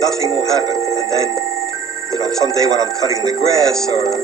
nothing will happen. And then, you know, someday when I'm cutting the grass or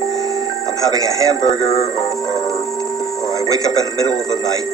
I'm having a hamburger or, or, or I wake up in the middle of the night,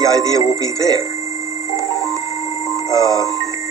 the idea will be there. Uh,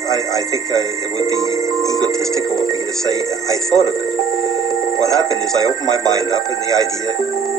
I, I think I, it would be egotistical of me to say I thought of it. What happened is I opened my mind up and the idea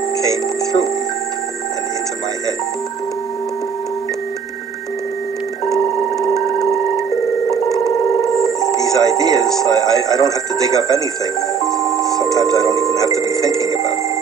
These ideas, I, I, I don't have to dig up anything. Sometimes I don't even have to be thinking about them.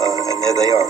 Uh, and there they are.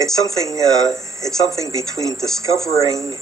It's something. Uh, it's something between discovering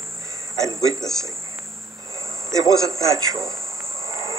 and witnessing. It wasn't natural.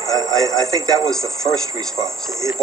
I, I, think that was the first response. It